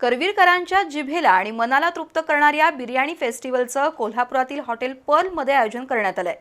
करवीरकरांच्या जिभेला आणि मनाला तृप्त करणाऱ्या बिर्याणी फेस्टिवलचं कोल्हापुरातील हॉटेल पर्लमध्ये आयोजन करण्यात आलंय.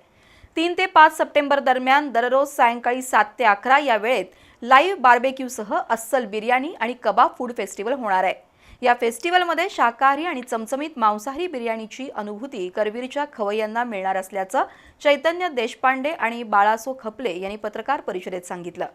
तीन ते पाच सप्टेंबर दरम्यान दररोज सायंकाळी सात ते अकरा या वेळेत लाईव्ह बार्बेक्यूसह अस्सल बिर्याणी आणि कबाब फूड फेस्टिवल होणार आहे. या फेस्टिवलमध्ये शाकाहारी आणि चमचमीत मांसाहारी बिर्याणीची अनुभूती करवीरच्या खवय्यांना मिळणार असल्याचं चैतन्य देशपांडे आणि बाळासो खपले यांनी पत्रकार परिषदेत सांगितलं.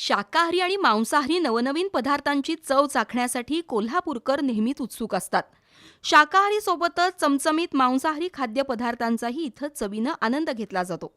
शाकाहारी आणि मांसाहारी नवनवीन पदार्थांची चव चाखण्यासाठी कोल्हापूरकर नेहमीच उत्सुक असतात. शाकाहारी सोबतच चमचमीत मांसाहारी खाद्यपदार्थांचाही इथं चवीनं आनंद घेतला जातो.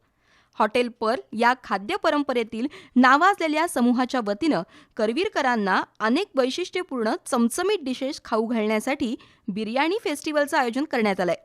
हॉटेल पर्ल या खाद्य परंपरेतील नावाजलेल्या समूहाच्या वतीनं करवीरकरांना अनेक वैशिष्ट्यपूर्ण चमचमीत डिशेस खाऊ घालण्यासाठी बिर्याणी फेस्टिवलचं आयोजन करण्यात आलंय.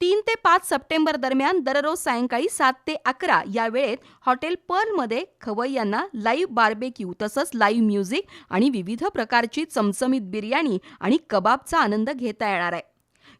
तीन ते पाच सप्टेंबर दरम्यान दररोज सायंकाळी सात ते अकरा या वेळेत हॉटेल पर्लमध्ये खवय्यांना लाईव्ह बार्बेक्यू तसंच लाईव्ह म्युझिक आणि विविध प्रकारची चमचमीत बिर्याणी आणि कबाबचा आनंद घेता येणार आहे.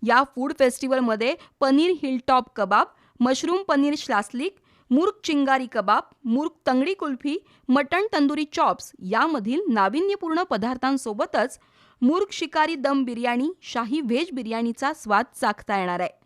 या फूड फेस्टिवलमध्ये paneer hilltop kebab mushroom paneer shashlik murg chingari kebab murg tangdi kulfi mutton tandoori chops यामधील नाविन्यपूर्ण पदार्थांसोबतच मूर्ग शिकारी दम बिर्याणी शाही व्हेज बिर्याणीचा स्वाद चाखता येणार आहे.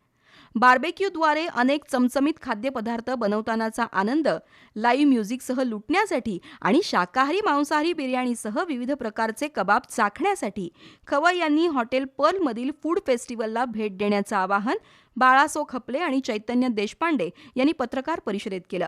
बार्बेक्यूद्वारे अनेक चमचमीत खाद्यपदार्थ बनवतानाचा आनंद लाईव्ह म्युझिकसह लुटण्यासाठी आणि शाकाहारी मांसाहारी बिर्याणीसह विविध प्रकारचे कबाब चाखण्यासाठी खवय यांनी हॉटेल पर्लमधील फूड फेस्टिवलला भेट देण्याचं आवाहन बाळासो खपले आणि चैतन्य देशपांडे यांनी पत्रकार परिषदेत केलं.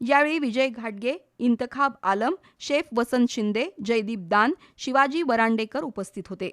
यावेळी विजय घाटगे इंतखाब आलम शेफ वसंत शिंदे जयदीप दान शिवाजी वरांडेकर उपस्थित होते.